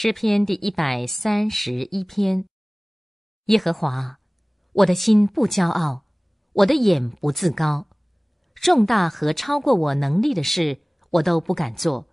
诗篇第一百三十一篇。耶和华我的心不骄傲我的眼不自高重大和超过我能力的事我都不敢做。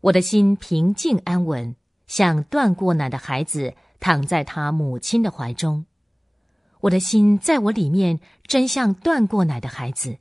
我的心平静安稳像断过奶的孩子躺在他母亲的怀中。我的心在我里面真像断过奶的孩子。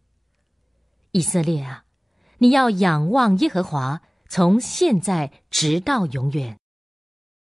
以色列啊你要仰望耶和华从现在直到永远。